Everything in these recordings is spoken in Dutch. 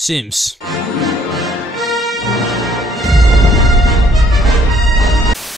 Sims.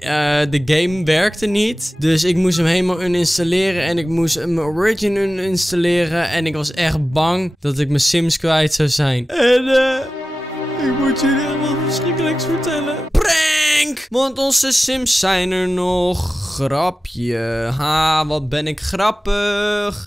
Eh, de game werkte niet. Dus ik moest hem helemaal uninstalleren. En ik moest hem origin uninstalleren. En ik was echt bang dat ik mijn Sims kwijt zou zijn. En eh. ik moet jullie wat verschrikkelijks vertellen. Prank! Want onze Sims zijn er nog. Grapje. Ha, wat ben ik grappig.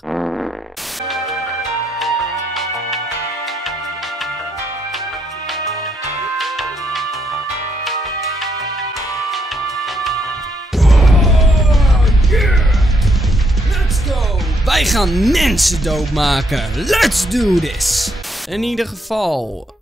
Gaan mensen doodmaken. Let's do this! In ieder geval.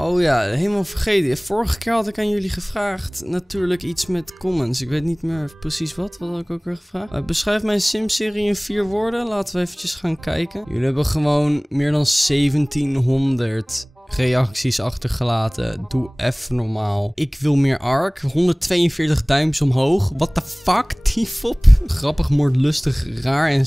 Oh ja, helemaal vergeten. Vorige keer had ik aan jullie gevraagd natuurlijk iets met comments. Ik weet niet meer precies wat. Wat had ik ook weer gevraagd? Uh, beschrijf mijn Sim-serie in vier woorden. Laten we eventjes gaan kijken. Jullie hebben gewoon meer dan 1700 reacties achtergelaten. Doe even normaal. Ik wil meer arc. 142 duimpjes omhoog. What the fuck, Tifop? Grappig, moordlustig, raar en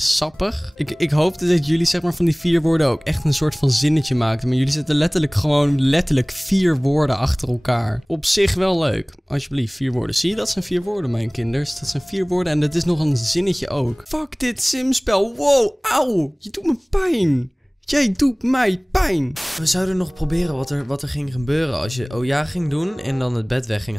sappig. Ik, ik hoopte dat jullie zeg maar van die vier woorden ook echt een soort van zinnetje maakten. Maar jullie zetten letterlijk gewoon letterlijk vier woorden achter elkaar. Op zich wel leuk. Alsjeblieft, vier woorden. Zie je, dat zijn vier woorden, mijn kinders. Dat zijn vier woorden en dat is nog een zinnetje ook. Fuck dit simspel. Wow, auw. Je doet me pijn. Jij doet mij pijn. We zouden nog proberen wat er, wat er ging gebeuren als je oh ja ging doen en dan het bed weg ging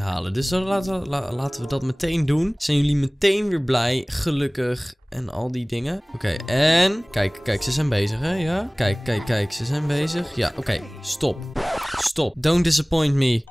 halen. Dus dan laten we, la- laten we dat meteen doen. Zijn jullie meteen weer blij, gelukkig en al die dingen. Oké, en... Kijk, kijk, ze zijn bezig, hè? Ja? Kijk, kijk, kijk, ze zijn bezig. Ja, oké, stop. Stop. Don't disappoint me.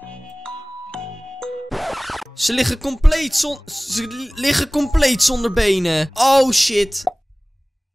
Ze liggen compleet zon... Ze liggen compleet zonder benen. Oh, shit.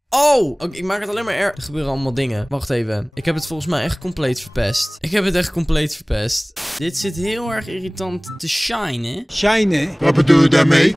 Oh, oké, ik maak het alleen maar er. Er gebeuren allemaal dingen. Wacht even. Ik heb het volgens mij echt compleet verpest. Ik heb het echt compleet verpest. Dit zit heel erg irritant te shinen. Shine, Wat bedoel je daarmee?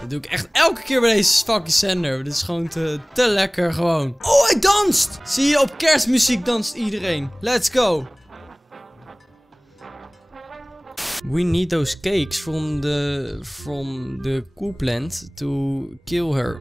Dat doe ik echt elke keer bij deze fucking zender. Dit is gewoon te, te lekker gewoon. Oh, hij danst! Zie je, op kerstmuziek danst iedereen. Let's go. We need those cakes from the from the koeplant to kill her.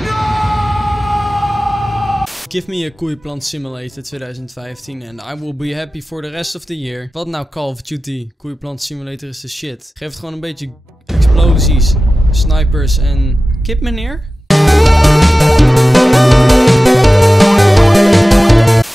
Give me a koeienplant simulator 2015 and I will be happy for the rest of the year. Wat nou Call of Duty? Koeienplant simulator is de shit. Geef het gewoon een beetje explosies, snipers en kip meneer.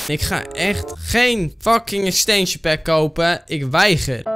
Ik ga echt geen fucking extension pack kopen. Ik weiger.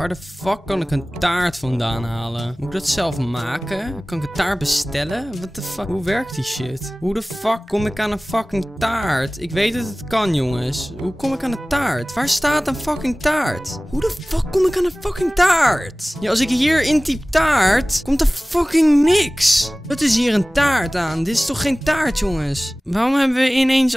Waar de fuck kan ik een taart vandaan halen? Moet ik dat zelf maken? Kan ik een taart bestellen? What the fuck? Hoe werkt die shit? Hoe de fuck kom ik aan een fucking taart? Ik weet dat het kan, jongens. Hoe kom ik aan een taart? Waar staat een fucking taart? Hoe de fuck kom ik aan een fucking taart? Ja, als ik hier intyp taart, komt er fucking niks. Wat is hier een taart aan? Dit is toch geen taart, jongens? Waarom hebben we ineens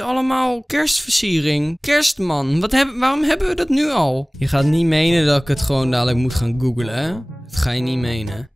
allemaal kerstversiering? Kerstman, wat waarom hebben we dat nu al? Je gaat niet menen dat ik het gewoon dadelijk moet gaan googlen, hè? Dat ga je niet menen.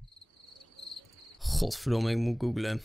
Godverdomme, ik moet googlen.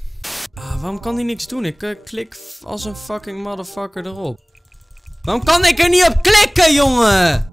Ah, waarom kan die niks doen? Ik eh, klik als een fucking motherfucker erop. Waarom kan ik er niet op klikken, jongen?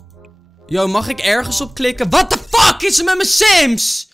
Yo, mag ik ergens op klikken? What the fuck is er met mijn Sims?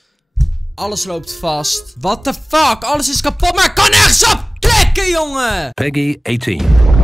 Alles loopt vast. What the fuck? Alles is kapot, maar ik kan ergens op klikken, jongen! Peggy 18.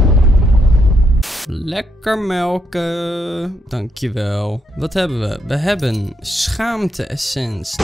Lekker melken. Dankjewel. Wat hebben we? We hebben schaamte-essence.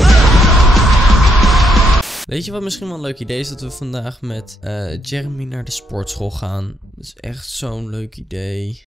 Weet je wat misschien wel een leuk idee is? Dat we vandaag met eh, Jeremy naar de sportschool gaan. Dat is echt zo'n leuk idee.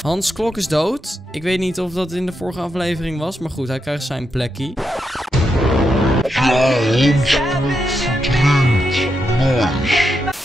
Hans Klok is dood. Ik weet niet of dat in de vorige aflevering was. Maar goed, hij krijgt zijn plekje.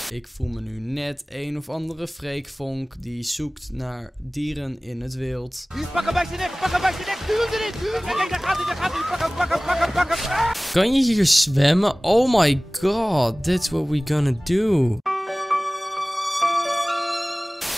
Ik voel me nu net een of andere freekvonk die zoekt naar dieren in het wild. Pak hem bij zijn nek, pak hem bij zijn nek, duw hem erin, duw hem erin, daar gaat hij, daar gaat hij, pak hem, pak hem, pak hem, pak hem. Kan je hier zwemmen? Oh my god, that's what we gonna do.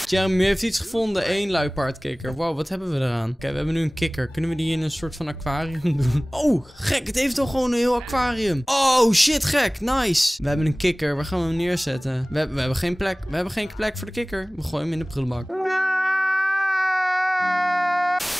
Jeremy heeft iets gevonden. Eén luipaardkikker. Wow, wat hebben we eraan? Oké, we hebben nu een kikker. Kunnen we die in een soort van aquarium doen? Oh, gek. Het heeft toch gewoon een heel aquarium. Oh, shit, gek. Nice. We hebben een kikker. Waar gaan we hem neerzetten? We, hebben- we hebben geen plek. We hebben geen plek voor de kikker. We gooien hem in de prullenbak.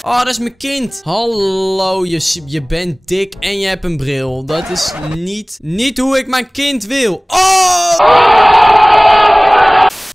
Oh, dat is mijn kind. Hallo, je, je bent dik en je hebt een bril. Dat is niet, niet hoe ik mijn kind wil. Oh!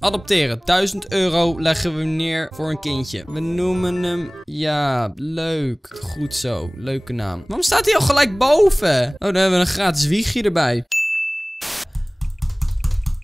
Adopteren. 1000 euro leggen we neer voor een kindje. We noemen hem... Ja, leuk. Goed zo. Leuke naam. Waarom staat hij al gelijk boven? Oh, dan hebben we een gratis wiegje erbij.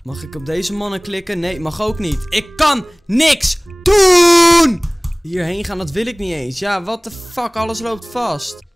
Mag ik op deze mannen klikken? Nee, mag ook niet. Ik kan niks doen! Hierheen gaan, dat wil ik niet eens. Ja, what the fuck, alles loopt vast.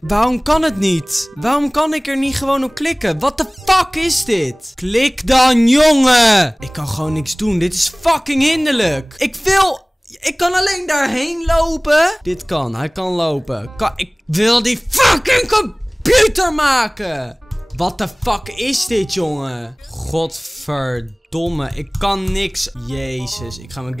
Waarom kan het niet? Waarom kan ik er niet gewoon op klikken? What the fuck is dit? Klik dan, jongen! Ik kan gewoon niks doen. Dit is fucking hinderlijk. Ik wil... Ik kan alleen daarheen lopen. Dit kan. Hij kan lopen. Ik wil die fucking computer maken. What the fuck is dit, jongen? Godverdomme. Ik kan niks. Jezus. Ik ga mijn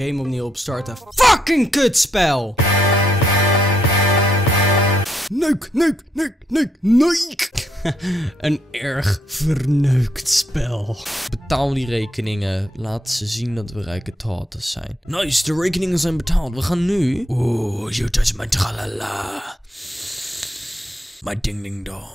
game opnieuw opstarten. Fucking kutspel. Neuk, neuk, neuk, neuk, neuk. Een erg verneukt spel. Betaal die rekeningen. Laat ze zien dat we rijke taters zijn. Nice, de rekeningen zijn betaald. We gaan nu... Oeh, you touch my tralala. My ding ding dong.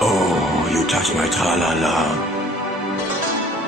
Oh, you touch my tra-la-la.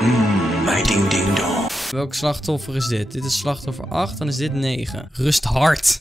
Mmm, my ding ding dong. Welk slachtoffer is dit? Dit is slachtoffer 8, dan is dit 9. Rust hard.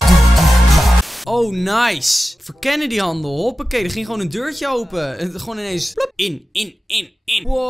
Oh, nice. Verkennen die handel. Hoppakee, er ging gewoon een deurtje open. En gewoon ineens... plop, in, in, in, in. What?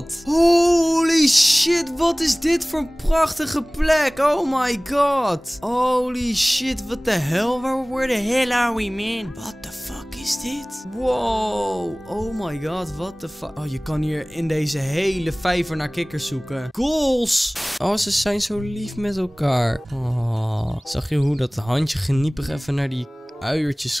Holy shit, wat is dit voor een prachtige plek? Oh my god. Holy shit, what the hell? Where the hell are we, man? What the fuck is dit? Wow. Oh my god, what the fuck? Oh, je kan hier in deze hele vijver naar kikkers zoeken. Goals. Oh, ze zijn zo lief met elkaar. Oh, zag je hoe dat handje geniepig even naar die uiertjes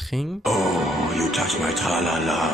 ging? Oh, you touch my tra-la-la.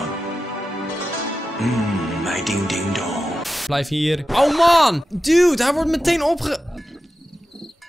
Mmm, my ding ding dong. Blijf hier. Oh man! Dude, hij wordt meteen opge...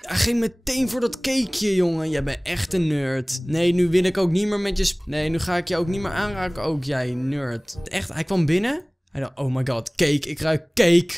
Hij ging meteen voor dat cakeje, jongen. Jij bent echt een nerd. Nee, nu wil ik ook niet meer met je... Nee, nu ga ik je ook niet meer aanraken. Ook jij, nerd. Echt, hij kwam binnen. Hij dacht, oh my god, cake. Ik ruik cake.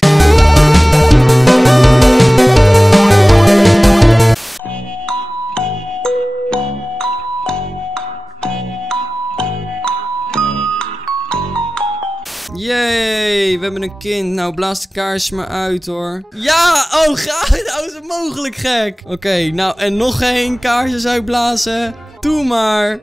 Yay, we hebben een kind. Nou, blaas de kaars maar uit hoor. Ja, oh, ga. Nou is het mogelijk gek. Oké, nou, en nog één kaarsjes uitblazen. Doe maar.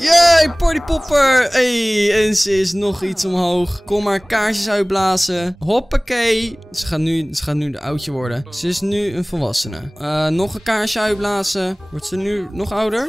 Yay, partypopper. Hey, en ze is nog iets omhoog. Kom maar, kaarsjes uitblazen. Hoppakee. Ze gaat nu, ze gaat nu de oudje worden. Ze is nu een volwassene. Eh, nog een kaarsje uitblazen. Wordt ze nu nog ouder?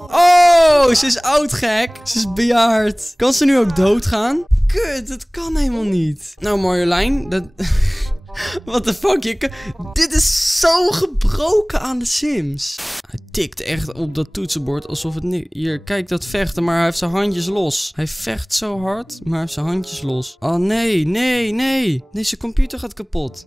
Oh, ze is oud gek. Ze is bejaard. Kan ze nu ook doodgaan? Kut, dat kan helemaal niet. Nou Marjolein, dat... What the fuck. Dit is zo gebroken aan de Sims. Hij tikt echt op dat toetsenbord alsof het niet... Hier, kijk dat vechten, maar hij heeft zijn handjes los. Hij vecht zo hard, maar hij heeft zijn handjes los. Oh nee, nee, nee. Nee, zijn computer gaat kapot.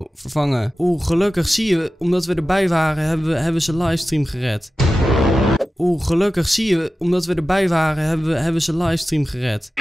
Vervangen. Oeh, gelukkig zie je, omdat we erbij waren, hebben, we, hebben ze livestream gered. Oeh, gelukkig zie je, omdat we erbij waren, hebben, we, hebben ze livestream gered.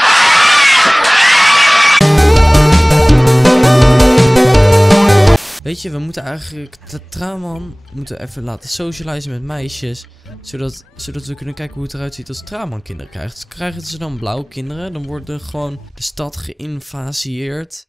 Weet je, we moeten eigenlijk de Traman moeten even laten socializen met meisjes. Zodat, zodat we kunnen kijken hoe het eruit ziet als Traman kinderen krijgt. Krijgen ze dan blauwe kinderen, dan wordt er gewoon de stad geïnvasieerd.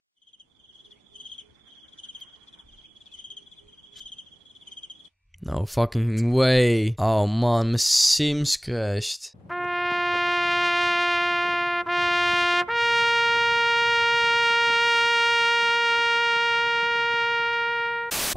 No fucking way. Oh man, mijn Sims crasht.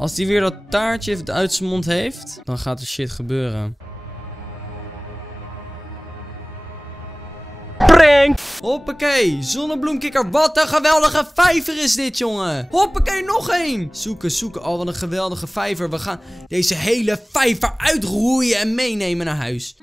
Als die weer dat taartje uit zijn mond heeft, dan gaat er shit gebeuren. Prank! Hoppakee, zonnebloemkikker. Wat een geweldige vijver is dit, jongen. Hoppakee, nog één. Zoeken, zoeken. Oh, wat een geweldige vijver. We gaan deze hele vijver uitroeien en meenemen naar huis.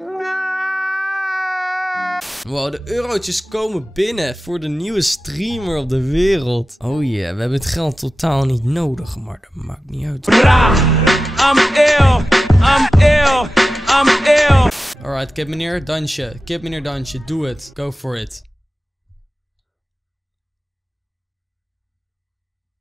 Wow, de eurotjes komen binnen voor de nieuwe streamer op de wereld. Oh yeah, we hebben het geld totaal niet nodig, maar dat maakt niet uit. I'm ill. I'm ill. I'm ill. Alright, kip meneer, dansje. Kip meneer, dansje. Doe het. Go for it.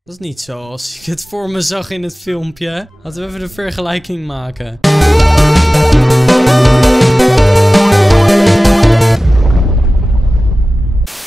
Dat is niet zoals ik het voor me zag in het filmpje. Laten we even de vergelijking maken.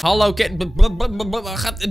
Hallo, Gaat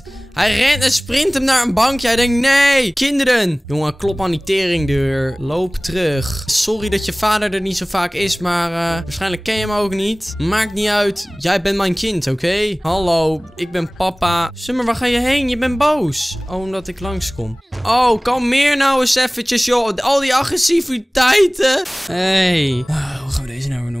Hij rent en sprint hem naar een bankje. Hij denkt, nee, kinderen. Jongen, klop aan die teringdeur. Loop terug. Sorry dat je vader er niet zo vaak is, maar eh, waarschijnlijk ken je hem ook niet. Maakt niet uit. Jij bent mijn kind, oké? Hallo, ik ben papa. Summer, waar ga je heen? Je bent boos. Oh, omdat ik langskom. Oh, kalmeer nou eens eventjes, joh. Al die agressiviteiten. Hey. Ah, hoe gaan we deze nou weer noemen?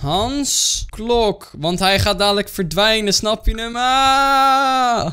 Hans Klok. Want hij gaat dadelijk verdwijnen, snap je hem? Ah!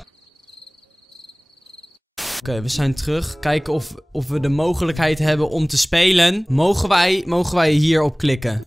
Oké, we zijn terug. Kijken of, of we de mogelijkheid hebben om te spelen. Mogen wij, mogen wij hierop klikken?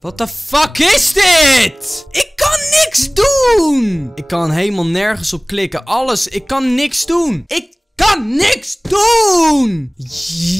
What the fuck is dit? Ik kan niks doen! Ik kan helemaal nergens op klikken. Alles, ik kan niks doen. Ik kan niks doen!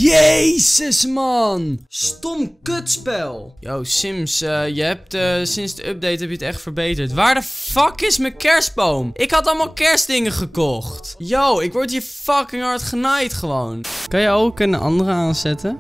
Jezus, man. Stom kutspel. Yo, Sims, eh, je hebt eh, sinds de update heb je het echt verbeterd. Waar de fuck is mijn kerstboom? Ik had allemaal kerstdingen gekocht. Yo, ik word hier fucking hard genaaid gewoon. Kan je ook een andere aanzetten?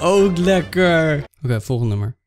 Ook lekker. Oké, volgende nummer.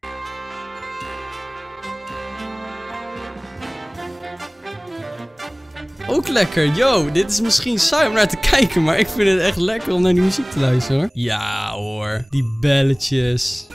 Ook lekker, yo. Dit is misschien saai om naar te kijken, maar ik vind het echt lekker om naar die muziek te luisteren hoor. Ja hoor, die belletjes.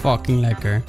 Fucking lekker.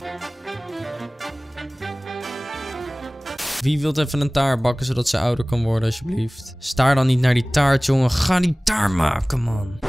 Wie wilt even een taart bakken zodat ze ouder kan worden, alsjeblieft? Staar dan niet naar die taart, jongen. Ga die taart maken, man.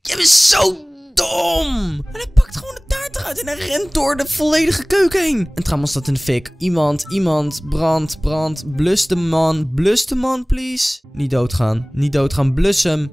Je bent zo dom! En hij en rent door de volledige keuken heen. En trouwens staat in de fik. Iemand, iemand, brand, brand. Blus de man, blus de man, please. Niet doodgaan, niet doodgaan, blus hem.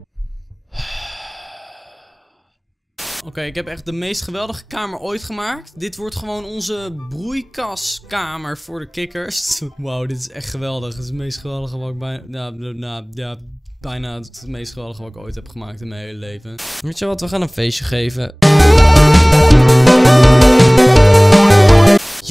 Oké, ik heb echt de meest geweldige kamer ooit gemaakt. Dit wordt gewoon onze broeikaskamer voor de kikkers. Wauw, dit is echt geweldig. Het is het meest geweldige wat ik bijna... Nou, nou, ja, bijna het meest geweldige wat ik ooit heb gemaakt in mijn hele leven. Weet je wat, we gaan een feestje geven.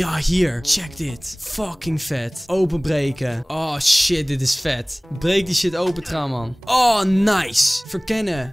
Ja, hier. Check dit. Fucking vet. Openbreken. Oh shit, dit is vet. Breek die shit open, trouw, man. Oh, nice. Verkennen.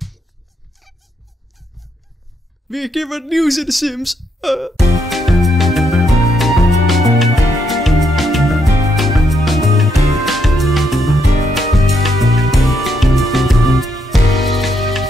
Weer een keer wat nieuws in de Sims. Uh.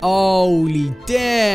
Holy damn.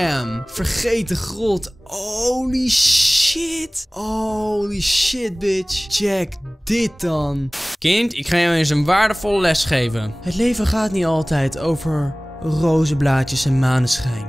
Vergeten grot. Holy shit. Holy shit, bitch. Check dit dan. Kind, ik ga jou eens een waardevolle les geven. Het leven gaat niet altijd over rozenblaadjes en maneschijn.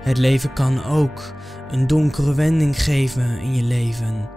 Het leven kan ook een donkere wending geven in je leven.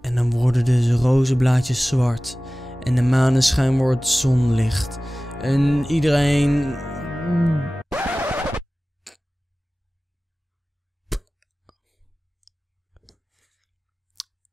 En dan worden dus rozenblaadjes zwart. En de maneschijn wordt zonlicht. En iedereen.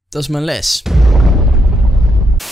Dat is mijn les.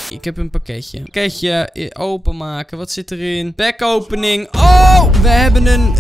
Ik heb een pakketje. Pakketje eh, openmaken. Wat zit erin? Backopening. Oh! We hebben een.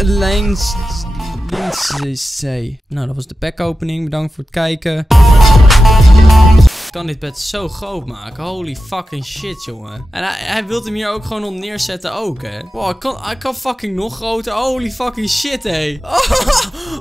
Lindsay. Nou, dat was de packopening. Bedankt voor het kijken. Kan dit bed zo groot maken. Holy fucking shit, jongen. En hij, hij wil hem hier ook gewoon op neerzetten ook, hè. Wow, ik kan, ik kan fucking nog groter. Holy fucking shit, hé.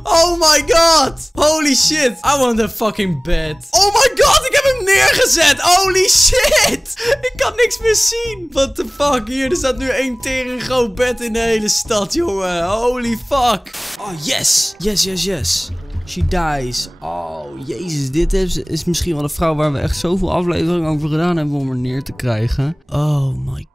Oh, my god. Holy shit. I want a fucking bed. Oh my god, ik heb hem neergezet. Holy shit. Ik kan niks meer zien. What the fuck. Hier, er staat nu één tering groot bed in de hele stad, jongen. Holy fuck. Oh, yes. Yes, yes, yes. She dies. Oh, jezus. Dit is, is misschien wel een vrouw waar we echt zoveel afleveringen over gedaan hebben om er neer te krijgen. Oh my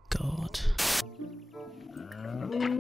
god.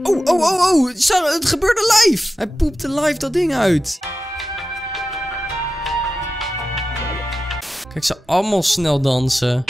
Oh, oh, oh, oh. Het gebeurde live. Hij poepte live dat ding uit. Kijk ze allemaal snel dansen.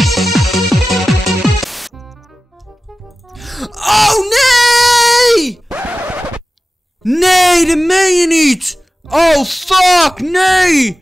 Oh nee! meen je niet! Oh, fuck! Nee!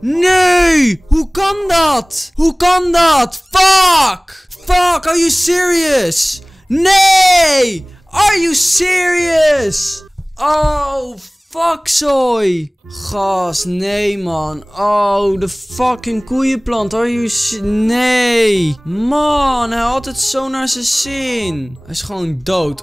Nee! Hoe kan dat? Hoe kan dat? Fuck! Fuck, are you serious? Nee! Are you serious? Oh, fuck zooi. Gas, nee man. Oh, de fucking koeienplant. Are you Nee. Man, hij had het zo naar zijn zin. Hij is gewoon dood.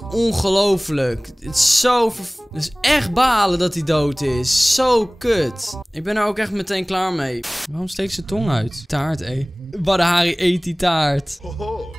Ongelooflijk. Het is zo. Het is echt balen dat hij dood is. Zo kut. Ik ben er ook echt meteen klaar mee. Waarom steekt zijn tong uit? Taart, hé. Badahari eet die taart. Oh,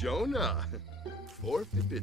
Yashona. Forfeited.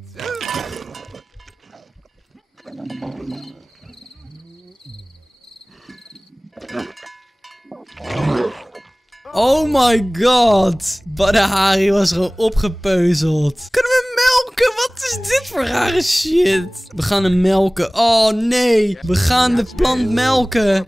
Oh my god. Badahari was gewoon opgepeuzeld. Kunnen we melken? Wat is dit voor rare shit? We gaan hem melken. Oh nee. We gaan de plant melken.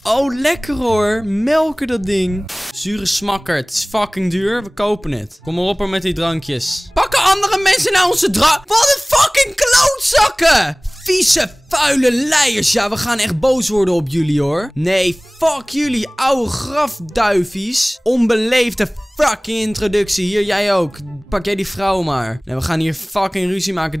Oh, lekker hoor. Melken dat ding. Zure smakker. Het is fucking duur. We kopen het. Kom maar op er met die drankjes. Pakken andere mensen nou onze drank? Wat een fucking klootzakken. Vieze, vuile leiers. Ja, we gaan echt boos worden op jullie hoor. Nee, fuck jullie, ouwe grafduifies. Onbeleefde fucking introductie. Hier, jij ook. Pak jij die vrouw maar. Nee, we gaan hier fucking ruzie maken.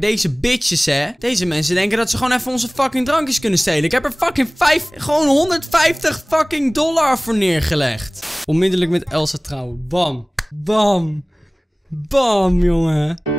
Deze bitches, hè. Deze mensen denken dat ze gewoon even onze fucking drankjes kunnen stelen. Ik heb er fucking 5, gewoon 150 fucking dollar voor neergelegd. Onmiddellijk met Elsa trouwen. Bam. Bam. Bam, jongen.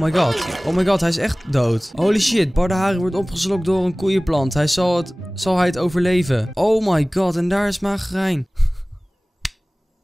Oh my god. Oh my god, hij is echt dood. Holy shit, Bardahari wordt opgeslokt door een koeienplant. Hij zal het, zal hij het overleven. Oh my god, en daar is Magerijn.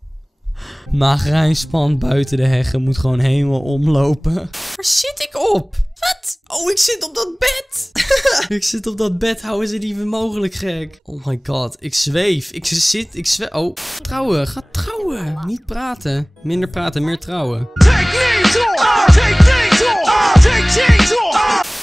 Magerijn spant buiten de heggen, moet gewoon helemaal omlopen. Waar zit ik op? Wat? Oh, ik zit op dat bed. ik zit op dat bed, hoe is het even mogelijk gek? Oh my god, ik zweef. Ik zit, ik zweef. Oh, trouwen, ga trouwen. Niet praten. Minder praten, meer trouwen.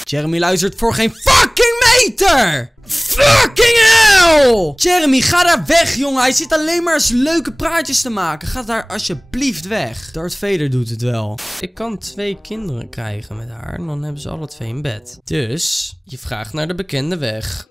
Jeremy luistert voor geen fucking meter! Fucking hell! Jeremy, ga daar weg, jongen. Hij zit alleen maar eens leuke praatjes te maken. Ga daar alsjeblieft weg. Darth Vader doet het wel. Ik kan twee kinderen krijgen met haar. En dan hebben ze alle twee een bed. Dus, je vraagt naar de bekende weg.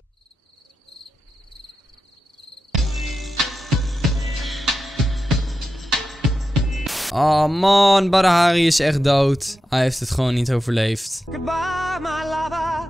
Oh man, Badahari is echt dood. Hij heeft het gewoon niet overleefd. Goodbye, my lover.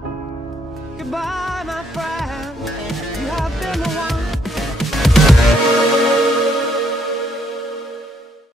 Goodbye.